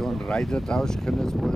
einen Reitertausch können es wohl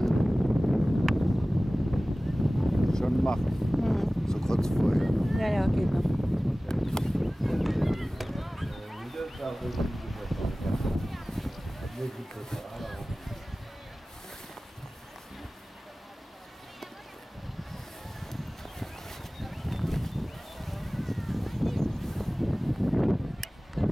schon machen. Mhm. So kurz vorher. Ja, ja, geht noch.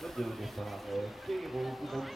我觉得就是啊呃这个波不能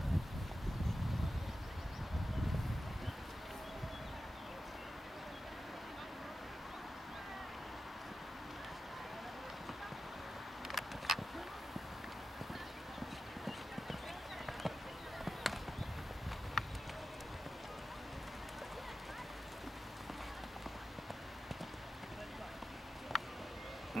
So,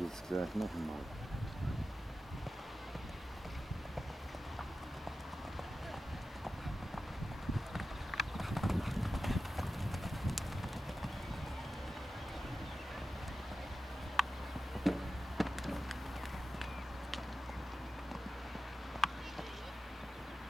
jetzt gleich noch mal.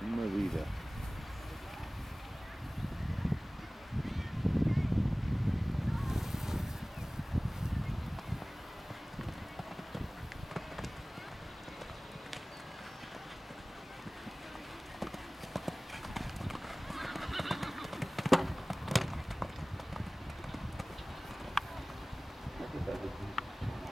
una.